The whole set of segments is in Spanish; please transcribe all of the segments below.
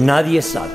Nadie sabe.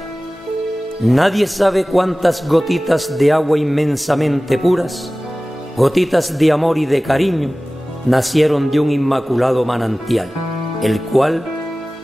Nadie sabe cuántas gotitas de agua inmensamente puras, gotitas de amor y de cariño, nacieron de un inmaculado manantial, el cual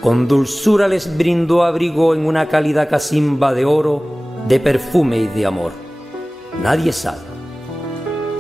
con dulzura les brindó abrigo en una cálida casimba de oro, de perfume y de amor. Nadie sabe.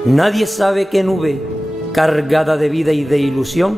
Nadie sabe qué nube, cargada de vida y de ilusión,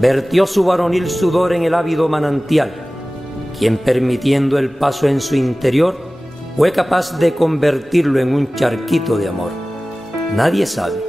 vertió su varonil sudor en el ávido manantial, quien permitiendo el paso en su interior, fue capaz de convertirlo en un charquito de amor. Nadie sabe.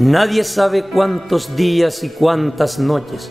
Nadie sabe cuántos días y cuántas noches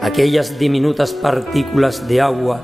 aquellas diminutas partículas de agua,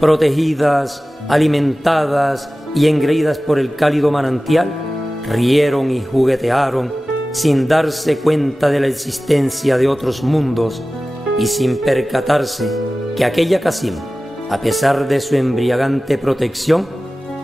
protegidas, alimentadas y engreídas por el cálido manantial, rieron y juguetearon sin darse cuenta de la existencia de otros mundos y sin percatarse que aquella Casim, a pesar de su embriagante protección,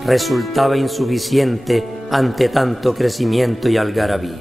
resultaba insuficiente ante tanto crecimiento y algarabía.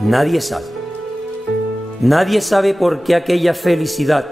Nadie sabe. Nadie sabe por qué aquella felicidad,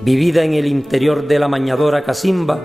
vivida en el interior de la mañadora Casimba,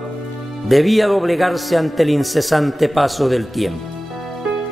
debía doblegarse ante el incesante paso del tiempo.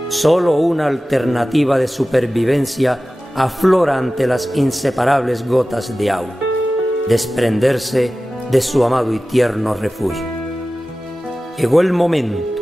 Solo una alternativa de supervivencia aflora ante las inseparables gotas de agua, desprenderse de su amado y tierno refugio. Llegó el momento.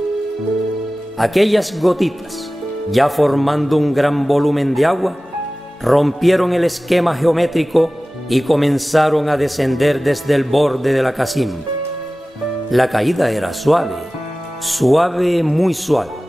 Aquellas gotitas, ya formando un gran volumen de agua, rompieron el esquema geométrico y comenzaron a descender desde el borde de la casimba. La caída era suave, suave, muy suave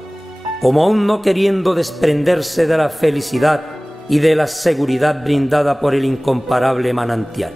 como aún no queriendo desprenderse de la felicidad y de la seguridad brindada por el incomparable manantial.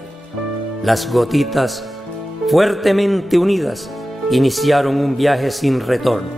Las gotitas, fuertemente unidas, iniciaron un viaje sin retorno.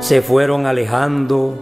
Se fueron alejando,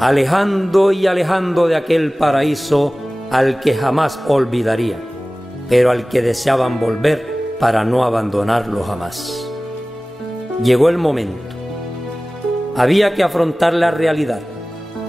alejando y alejando de aquel paraíso al que jamás olvidarían, pero al que deseaban volver para no abandonarlo jamás. Llegó el momento había que afrontar la realidad.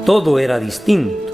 Todo era distinto.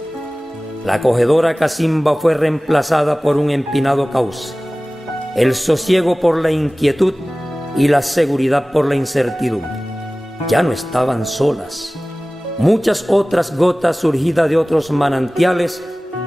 La acogedora casimba fue reemplazada por un empinado cauce, el sosiego por la inquietud y la seguridad por la incertidumbre. Ya no estaban solas. Muchas otras gotas surgidas de otros manantiales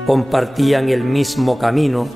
compartían el mismo camino,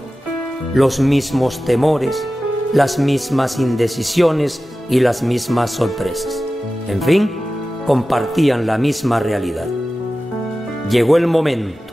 los mismos temores, las mismas indecisiones y las mismas sorpresas. En fin, compartían la misma realidad. Llegó el momento,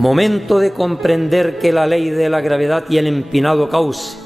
momento de comprender que la ley de la gravedad y el empinado cauce,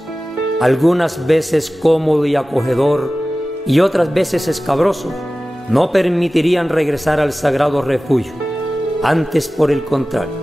algunas veces cómodo y acogedor y otras veces escabroso, no permitirían regresar al sagrado refugio. Antes, por el contrario,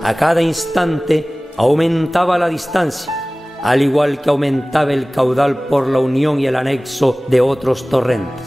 a cada instante aumentaba la distancia, al igual que aumentaba el caudal por la unión y el anexo de otros torrentes.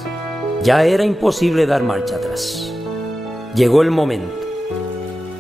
Ya era imposible dar marcha atrás. Llegó el momento.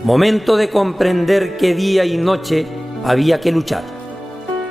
Momento de comprender que día y noche había que luchar.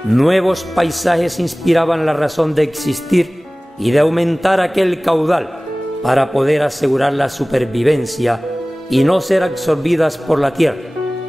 Nuevos paisajes inspiraban la razón de existir y de aumentar aquel caudal para poder asegurar la supervivencia y no ser absorbidas por la tierra,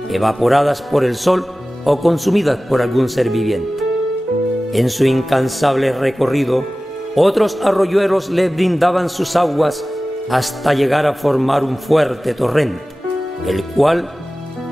evaporadas por el sol o consumidas por algún ser viviente. En su incansable recorrido, otros arroyuelos le brindaban sus aguas hasta llegar a formar un fuerte torrente, el cual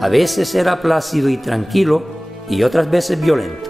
a veces era plácido y tranquilo y otras veces violento.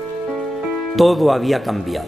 Todo había cambiado.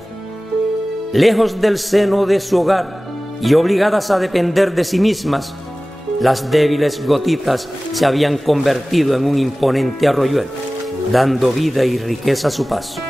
Lejos del seno de su hogar y obligadas a depender de sí mismas, las débiles gotitas se habían convertido en un imponente arroyuelo, dando vida y riqueza a su paso.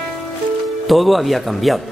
Todo había cambiado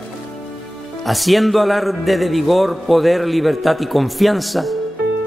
haciendo alarde de vigor, poder, libertad y confianza,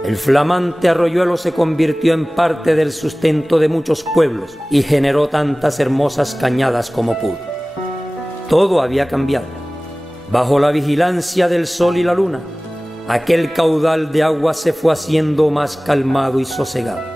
el flamante arroyuelo se convirtió en parte del sustento de muchos pueblos y generó tantas hermosas cañadas como pudo. Todo había cambiado. Bajo la vigilancia del sol y la luna, aquel caudal de agua se fue haciendo más calmado y sosegado.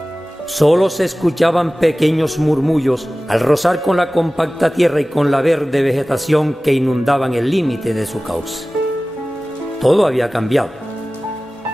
Solo se escuchaban pequeños murmullos al rozar con la compacta tierra y con la verde vegetación que inundaban el límite de su cauce. Todo había cambiado.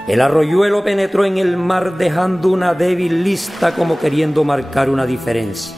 El arroyuelo penetró en el mar dejando una débil lista como queriendo marcar una diferencia.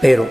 Pero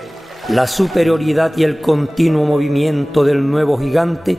la superioridad y el continuo movimiento del nuevo gigante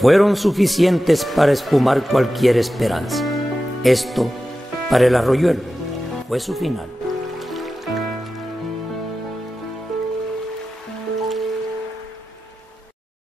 fueron suficientes para esfumar cualquier esperanza. Esto, para el arroyuelo, fue su final.